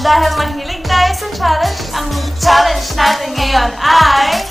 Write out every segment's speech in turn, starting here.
dahil mahilig tayo sa challenge, ang challenge natin ngayon ay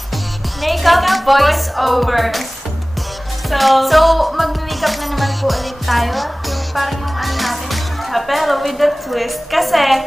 Makeup voice over. So, So, mag-makeup na naman po ulit tayo. Yung parang yung ano natin. ah, pero with the twist, kasi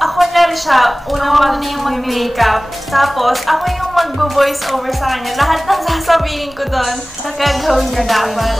ako na rin siya unang mag na yung mag-makeup. Tapos, ako yung mag-voice over sa kanya. Lahat ng sasabihin ko doon, nakagawin niya dapat.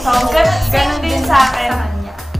So, ganun, ganun din sa akin.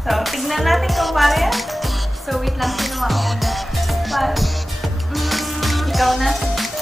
So, tignan natin kung paano yan. So, wait lang. Sino mauna? Pa- Mm, ikaw na.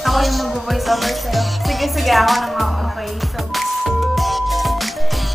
Ako yung mag-voice over sa'yo. Sige, sige, ako na mauna. Okay, so...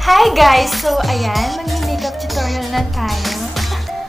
Hi guys! So, ayan, mag-makeup tutorial na tayo.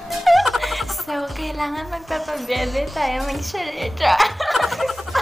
so, kailangan magpapabebe tayo mag-shalita.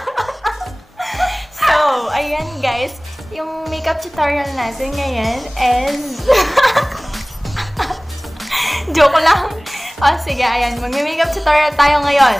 so, ayan guys, yung makeup tutorial natin ngayon is... Joke lang. O, sige, ayan, mag-makeup tutorial tayo ngayon.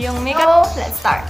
Yung makeup, let's start.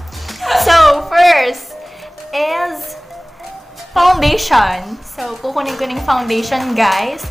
So, first is foundation. So, kukunin ko ng foundation, guys.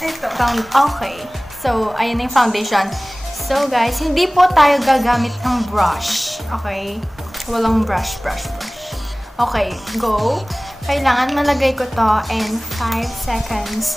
Ito. Found, okay. So, ayan na yung foundation. So, guys, hindi po tayo gagamit ng brush. Okay? Walang brush, brush, brush. Okay, go. Kailangan malagay ko to in 5 seconds.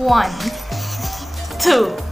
1, 2,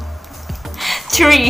3,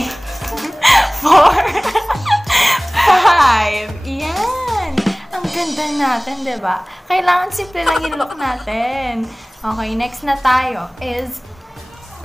4, 5. Yan! Ang ganda natin, di ba? Kailangan simple lang yung look natin. Okay, next na tayo is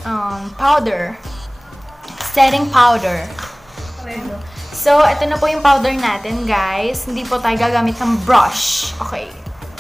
um, powder. Setting powder. So, ito na po yung powder natin, guys. Hindi po tayo gagamit ng brush. Okay.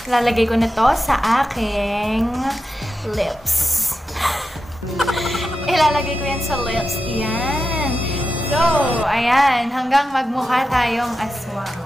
Lalagay ko na to sa aking lips. Ilalagay ko yan sa lips. Yan. So, ayan. Hanggang magmukha tayong aswang.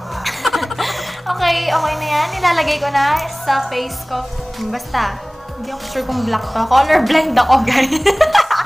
okay, okay na yan. Ilalagay ko na sa face ko. Basta, hindi ako sure kung black to. Colorblind ako, guys.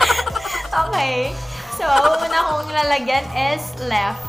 okay. So, una kong ilalagyan is left.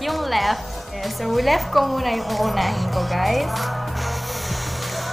Yung left. Yeah, so, left ko muna yung uunahin ko, guys.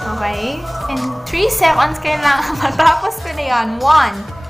Okay. In 3 seconds, kailangan matapos ko na yan. 1,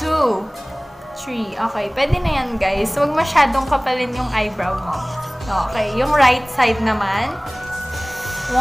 2, 3. Okay, pwede na yan, guys. Huwag masyadong kapalin yung eyebrow mo. Okay, yung right side naman. 1,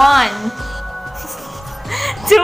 2,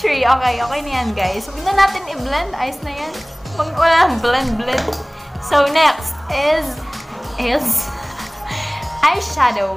3. Okay, okay na yan, guys. Huwag na natin i-blend. Ayos na yan. Huwag walang blend, blend. So, next is, is eyeshadow.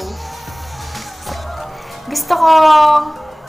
Gusto ko,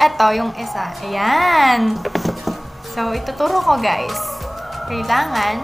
eto, yung isa. Ayan. So, ituturo ko, guys. Kailangan,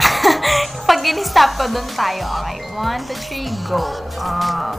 pag in-stop ko, doon tayo. Okay, 1, 2, 3, go. Um,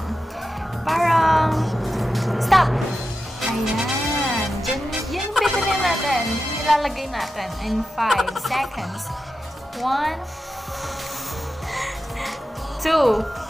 parang, stop. Ayan. Diyan, yan pipili natin. Ilalagay natin in 5 seconds. 1, 2,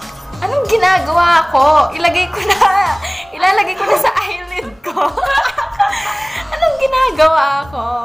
Anong ginagawa ko? Ilagay ko na. Ilalagay ko na sa eyelid ko. Anong ginagawa ko?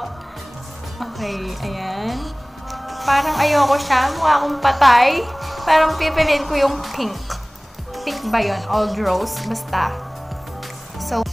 Okay, ayan. Parang ayoko siya. Mukha akong patay. Parang pipiliin ko yung pink. Pink ba yun? Old rose? Basta. So,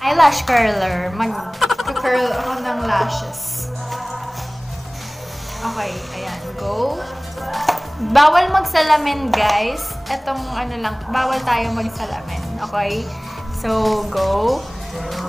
eyelash curler. Mag-curl ako ng lashes. Okay, ayan. Go. Bawal magsalamin, guys. Etong ano lang, bawal tayo magsalamin. Okay? So, go.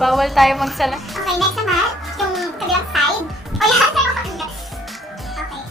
Bawal tayo magsalamin. Okay, next naman, yung kabilang side. O yan, pero Okay.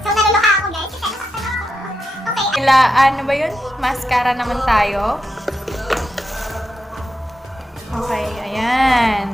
So, naluluha ako guys. Kasi nasaktan ako. Okay, Ila, ano ba yun? Mascara naman tayo. Okay, ayan.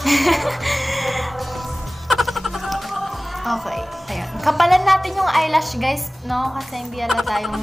okay, ayan. Kapalan natin yung eyelash, guys, no? Kasi hindi halata yung...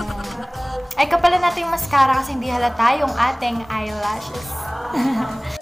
Ay, kapalan natin yung mascara kasi hindi halata yung ating eyelashes.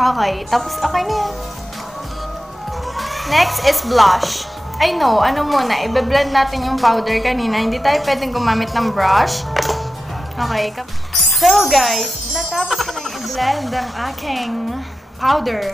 Okay, tapos okay na yan. Next is blush. I know, ano muna, ibe-blend natin yung powder kanina. Hindi tayo pwedeng gumamit ng brush. Okay. kap- So, guys, natapos ko na i-blend ang aking powder.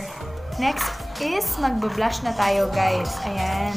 Next is magbe-blush na tayo, guys. Ayan.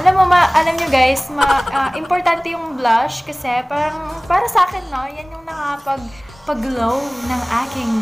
Alam mo, ma, alam nyo guys, ma, ah, importante yung blush kasi parang, para sa akin, no, yan yung nakapag pag-glow ng aking,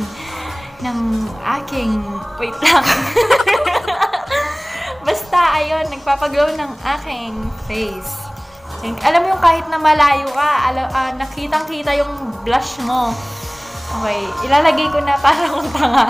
ng aking, wait lang. Basta, ayun, nagpapaglow ng aking face. Alam mo yung kahit na malayo ka, ala, ah, nakitang-kita yung blush mo. Okay, ilalagay ko na para akong tanga.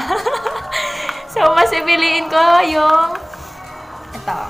so, mas pipiliin ko yung ito.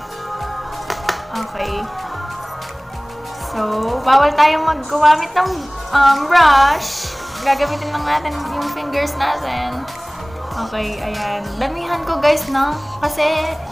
Okay. So, bawal tayong maggumamit ng um, brush. Gagamitin lang natin yung fingers natin. Okay, ayan. Damihan ko guys, no? Kasi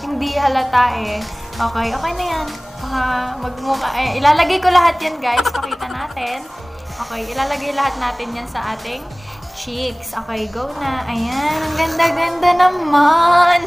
hindi halata eh. Okay, okay na yan. Baka magmukha. Eh, ilalagay ko lahat yan guys. Pakita natin. Okay, ilalagay lahat natin yan sa ating cheeks. Okay, go na. Ayan, ang ganda-ganda naman.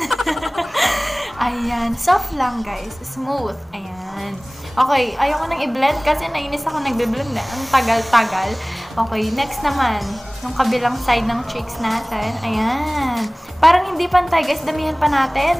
Ayan, soft lang guys. Smooth. Ayan. Okay, ayoko nang i-blend kasi nainis ako nagbe-blend na. Ang tagal-tagal. Okay, next naman, yung kabilang side ng cheeks natin. Ayan. Parang hindi pantay guys, damihan pa natin.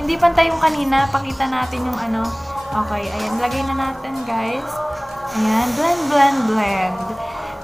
Hindi pantay yung kanina. Pakita natin yung ano. Okay, ayan. Lagay na natin guys. Ayan, blend, blend, blend.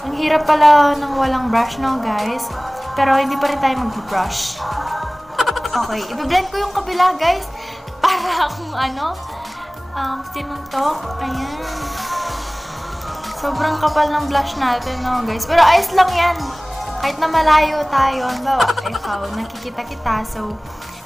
Ang hirap pala ng walang brush no guys. Pero hindi pa rin tayo mag-brush. Okay, i-blend ko yung kabila, guys. Para akong ano, um, sinuntok. Ayan. Sobrang kapal ng blush natin, no, guys. Pero ayos lang yan. Kahit na malayo tayo, bawa, ikaw, nakikita kita. So,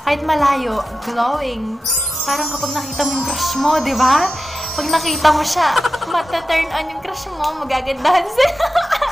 kahit malayo, glowing. Parang kapag nakita mo yung crush mo, di ba? Pag nakita mo siya, mata-turn on yung crush mo, magagandahan siya.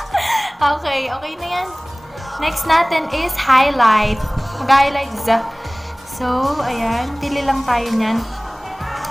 okay, okay na yan. Next natin is highlight. Mag-highlight za. So, ayan. Pili lang tayo niyan.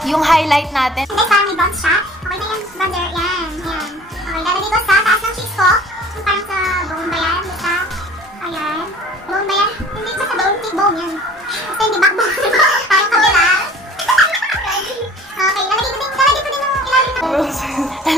Yung highlight natin. Hindi, may bounce siya. Okay na yan, brother. Yan, yan. Okay, lalagay ko sa taas ng cheeks ko. Yung parang sa bone ba yan? Basta, ayan. Bone ba yan? Hindi ko sa bone, cheek bone yan. Basta hindi parang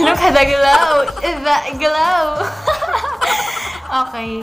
Look at the glow. The glow. okay.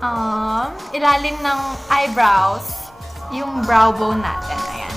Um, ilalim ng eyebrows. Yung brow bone natin. Ayan.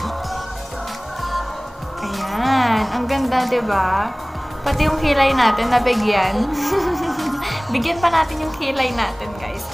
Ayan. Ang ganda, di ba? Pati yung kilay natin, nabigyan. Bigyan pa natin yung kilay natin, guys.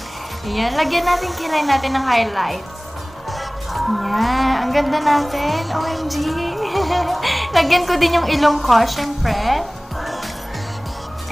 Ayan. Lagyan natin kilay natin ng highlight. Ayan. Ang ganda natin. OMG. Lagyan ko din yung ilong ko, syempre.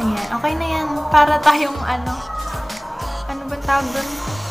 Ayan. Okay na yan. Para tayong ano. Ano ba tawag dun?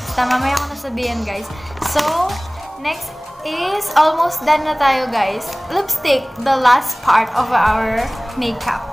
Basta mamaya ko nasabihin, guys. So, next is almost done na tayo, guys. Lipstick, the last part of our makeup.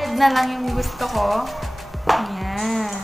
Red na lang yung gusto ko. Ayan.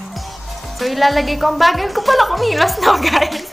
So, ilalagay ko. Ang bagal ko pala kumilos, no, guys?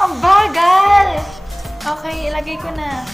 Ang bagal! Okay, ilagay ko na.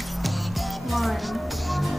One.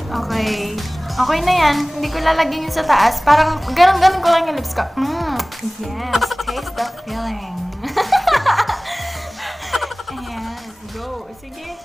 Okay. Okay na yan. Hindi ko lalagyan yun sa taas. Parang, ganun-ganun ko lang yung lips ko. Mm, yes. Taste the feeling. Ayan. Go. Sige.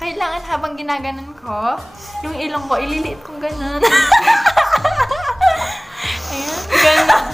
Kailangan habang ginaganon ko, yung ilong ko, ililiit kong ganun. Ayan. Ganun.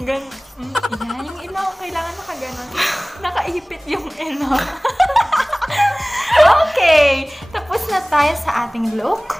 Gan mm, yan, yung ilong, kailangan nakaganon. Nakaipit yung ilong. okay, tapos na tayo sa ating look.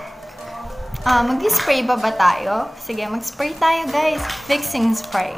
Ah, mag-spray ba ba tayo? Sige, mag-spray tayo, guys. Fixing spray.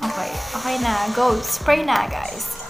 Okay, okay na. Go, spray na, guys.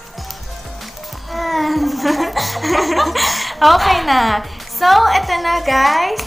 Okay na. So, eto na, guys.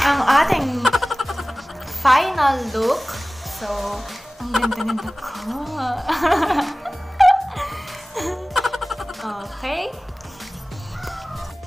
Ang ating final look. So, ang ganda-ganda ko. okay.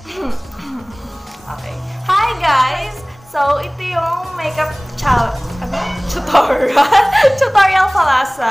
okay. Hi, guys! So, ito yung makeup chow ano? tutorial. tutorial pala. So,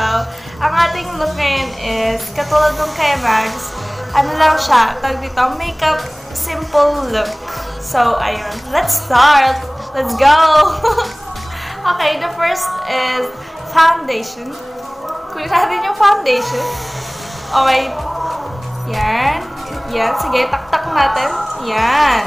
ang ating look ngayon is, katulad nung kay Mags, ano lang siya, tag dito, makeup simple look. So, ayun. Let's start! Let's go! okay, the first is foundation. Kunin natin yung foundation. Okay. Yan. Yan. Sige, taktak natin. Yan.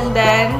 And then,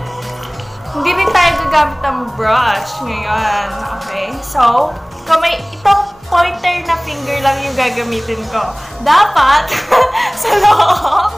hindi rin tayo gagamit ng brush ngayon. Okay? So, kung may itong pointer na finger lang yung gagamitin ko. Dapat, sa loob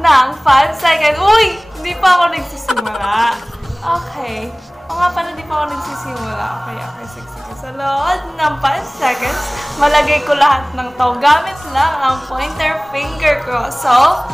ng 5 seconds. Uy! Hindi pa ako nagsisimula. Okay. O nga pala, di pa ako nagsisimula. Okay, okay, sige, sige. Sa loob ng 5 seconds, malagay ko lahat ng to. Gamit lang ang pointer finger ko. So,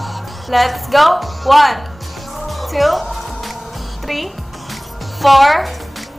let's go. 1, 2, 3, 4,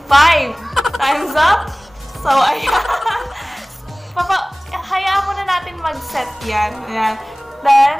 5. Time's up. So, ayan. Papa, hayaan muna natin mag-set yan. Ayan. Then,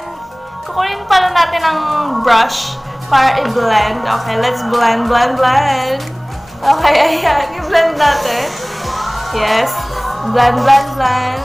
kukunin pala natin ang brush para i-blend. Okay, let's blend, blend, blend. Okay, ayan. I-blend natin. Yes. Blend, blend, blend.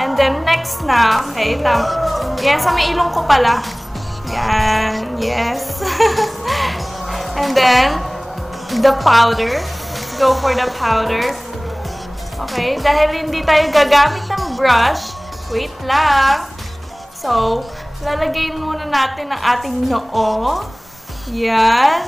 And then, next na. Okay, tam. Yan, sa may ilong ko pala. Yan. Yes. And then, the powder. Let's go for the powder. Okay, dahil hindi tayo gagamit ng brush, wait lang. So, lalagyan muna natin ang ating noo. Yan.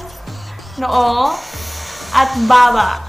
Noo. At baba.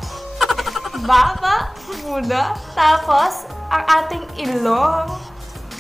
Baba muna. Tapos, ang ating ilong.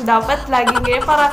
Dapat laging ganyan para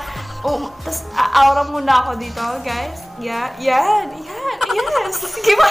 Um, tapos, aura muna ako dito, guys. Yan, yan, yan, yes. Sige ba?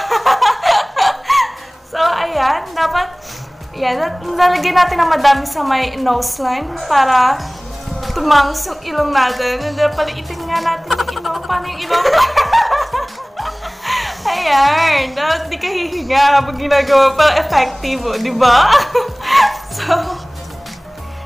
so, ayan, dapat, yan, lalagyan natin ng madami sa may nose line para tumangs yung ilong natin. And then, paliitin nga natin yung ilong. Paano yung ilong? Ayan, dapat di ka hihinga habang ginagawa para effective, oh, di ba? so,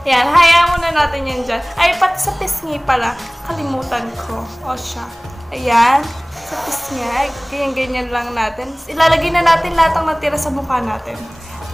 yan, hayaan muna natin yan dyan. Ay, pati sa pisngi pala, kalimutan ko. O siya. Ayan, sa pisngi, ganyan-ganyan lang natin. Ilalagay na natin lahat ng natira sa mukha natin.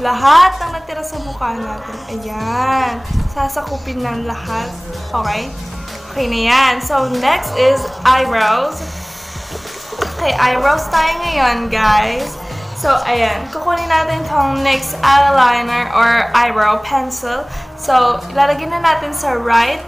Lahat ng natira sa mukha natin. Ayan. Sasakupin ng lahat. Okay? Okay na yan. So, next is eyebrows. Okay, eyebrows tayo ngayon, guys. So, ayan. Kukunin natin tong NYX eyeliner or eyebrow pencil. So, ilalagay na natin sa right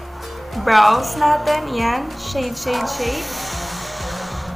brows natin. Yan. Shade, shade, shade.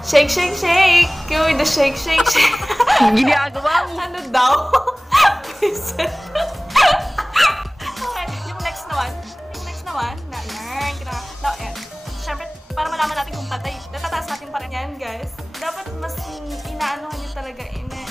Shake, shake, shake! Give me the shake, shake, shake. Ginagawa mo. ano daw? Okay, yung next na one. Yung next na one. Na, yan. Kina, na, yan. Siyempre, para malaman natin kung patay. Natataas natin pa rin yan, guys. Dapat mas inaanohan nyo talaga ina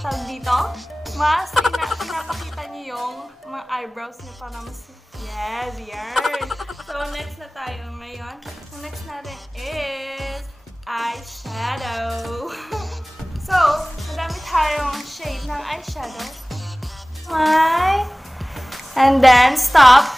tawag dito. Mas ina, pinapakita nyo yung mga eyebrows nyo para mas Yes, yan. So, next na tayo ngayon. Ang next natin is eyeshadow. so, madami tayong shade ng eyeshadow. My. And then, stop.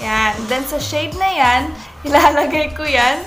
Yan. Then, sa shade na yan, ilalagay ko yan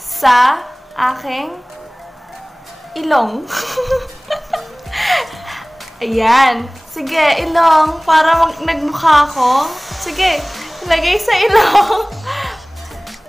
sa aking ilong. Ayan. Sige, ilong. Para mag nagmukha ko. Sige, ilagay sa ilong.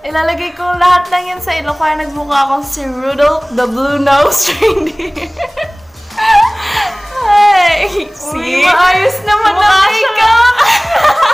Ilalagay ko lahat lang yan sa ilong para nagmukha akong si Rudolph the Blue-Nosed Reindeer. Ay, see? maayos naman na ka.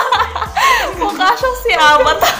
Mukha siyang si Avatar.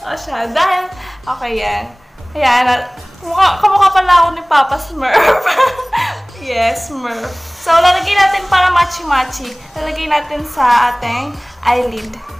o siya, dahil, okay yan. Ayan, mukha, kamukha pala ako ni Papa Smurf. yes, Smurf. So, lalagay natin para matchy-matchy. Lalagay natin sa ating eyelid.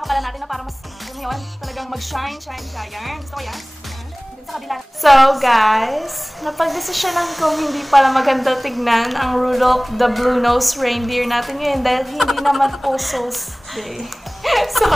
Pala natin na para mas, alam mo yun, talagang mag-shine, shine siya. Yan. Gusto ko yan. Yan. Sa. So, guys, napag-desisyonan kong hindi pala maganda tignan ang Rudolph the Blue-Nosed Reindeer natin ngayon dahil hindi naman Usos Day. so,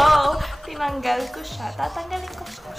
tinanggal ko siya. Tatanggalin ko siya.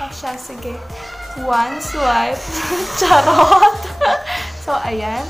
O siya, sige. One swipe. Charot. so, ayan.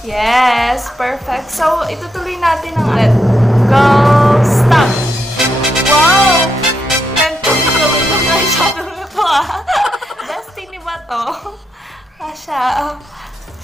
Yes, perfect. So, itutuloy natin ang let go. Wow! Ganito gagawin ko nga shadow na to ah. Destiny ba to? Ah, siya.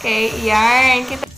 Okay, yarn. Kita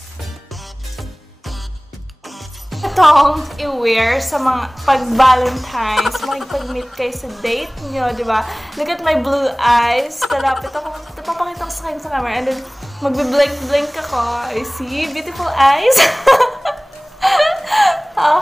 itong i-wear sa mga pag-Valentine's, makipag-meet kayo sa date nyo, di ba? Look at my blue eyes. Talapit ako. Papakita ko sa kayo sa camera. And then, magbe-blink-blink ako. I see beautiful eyes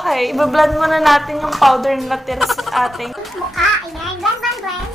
okay. Ibablend muna natin yung powder na natira sa ating... Mukha, ayan. Blend, blend, blend.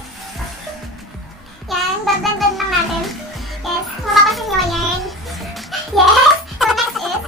Yan, blend, blend lang natin. Yes, mabakasin nyo, ayan. Yes! So, next is...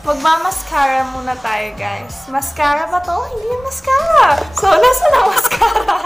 Magmamaskara muna tayo, guys. Mascara ba to? Hindi yung mascara. So, nasa na mascara?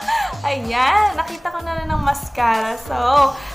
Ayan, nakita ko na rin ng mascara. So,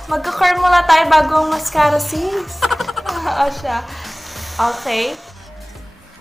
magka-curl muna tayo bago ang mascara, sis. Oo siya. Okay.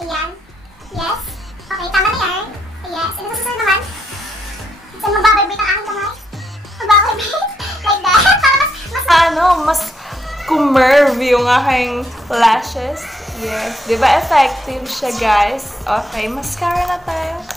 Ayan. Yes. Okay, tama na yan. Yes. Ano sa susunod naman? Saan magbabibrate ang aking kamay? Magbabibrate? like that? Para mas, mas Ano, mas kumerve yung aking lashes. Yes. Di ba effective siya, guys? Okay, mascara na tayo.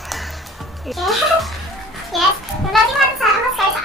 Yes. Yes. Nalagyan natin sa mascara sa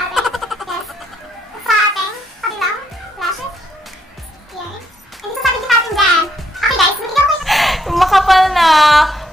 makapal na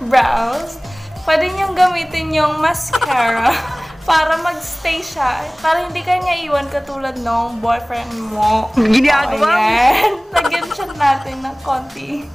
brows, pwede niyong gamitin yung mascara para magstay siya. Para hindi ka niya iwan katulad ng boyfriend mo. Ginagawa mo. Lagyan siya natin ng konti.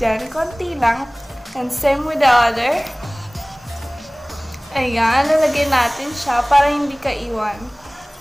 Diyan, konti lang. And same with the other. Ayan, lalagyan natin siya para hindi ka iwan.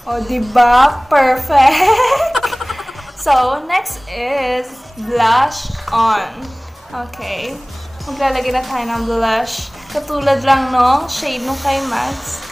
O, ba? Perfect! so, next is blush on. Okay. Maglalagay na tayo ng blush. Katulad lang nung shade nung kay Max.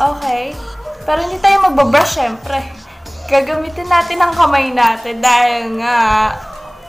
Okay. Pero hindi tayo magbabrush, syempre. Gagamitin natin ang kamay natin dahil nga...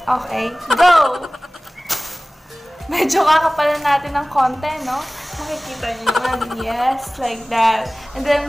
Okay, go! Medyo kakapalan natin ng konti, no? Makikita niyo naman. Yes, like that. And then,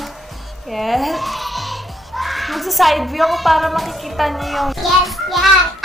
yes. Magsa-side view ako para makikita niyo yung Yes, yeah.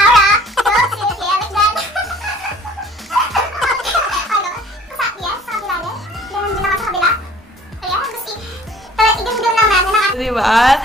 Di ba?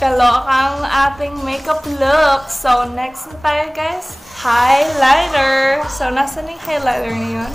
Kalokang ating makeup look. So, next na tayo, guys. Highlighter. So, nasa na yung highlighter yun?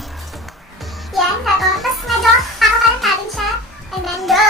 Yan, tapos, tapos medyo kakapalan natin siya. And then go.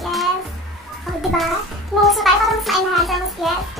Yes. Oh, diba? Muso tayo para mas ma-enhance ang mas yes.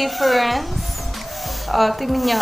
Difference? Oh, tingnan niyo.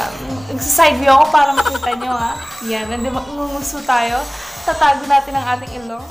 Nagsa-side view ako para makita niyo, ha? Yan, hindi mangunguso tayo. Tatago natin ang ating ilong.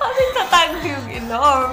Kasi tatago yung ilong.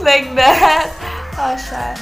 Like that. Oh, siya.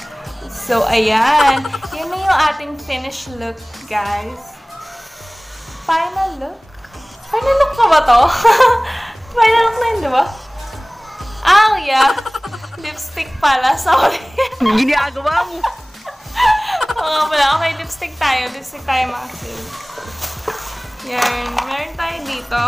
So, ayan. Yan na yung ating finished look, guys. Final look? Final look na ba to? Final look na yun, di ba? Ah, yeah. Lipstick pala. Sorry. Ginagawa mo. Oo pala. Okay, lipstick tayo. Lipstick tayo, Maxim. Yan. Meron tayo dito.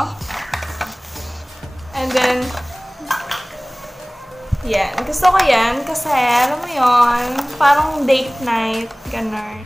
And then, yan. Gusto ko yan kasi, alam mo yon parang date night. Ganon.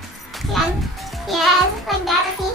Yan. Pagkakaroon.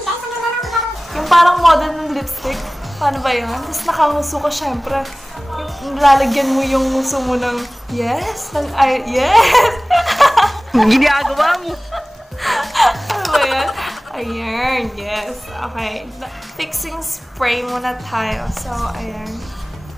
Yung parang model ng lipstick. Paano ba yun? Tapos nakanguso ka syempre. Yung lalagyan mo yung nguso mo ng yes, ng ay, yes! Ginagawa mo. ano ba yan? Ayan, yes. Okay. Fixing spray muna tayo. So, ayan.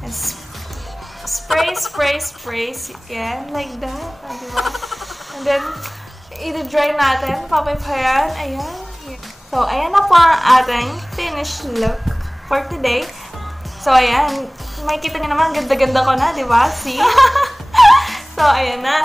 And sp- spray, spray, spray. Yan, like that. Ah, diba? And then, i-dry natin. Papayapan. Ayan. So, ayan na po ang ating finished look for today. So, ayan. Makikita niyo naman, ganda-ganda ko na, di ba? See? so, ayan na.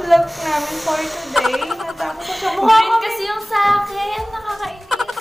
Look namin for today. Natapos na siya. Mukha Green kasi yung sa akin. Nakakainis.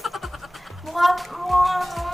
Mukha, mukha ano.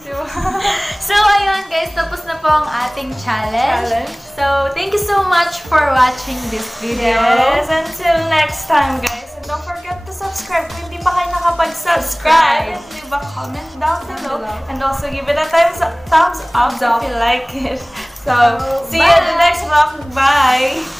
Di ba? So, ayun guys, tapos na po ang ating challenge. Challenge. So, thank you so much for watching this video. Yes, until next time guys. And don't forget to subscribe kung hindi pa kayo nakapag-subscribe. Leave a comment down below. And also give it a thumbs up, thumbs up if you like it. So, see you in the next vlog. Bye!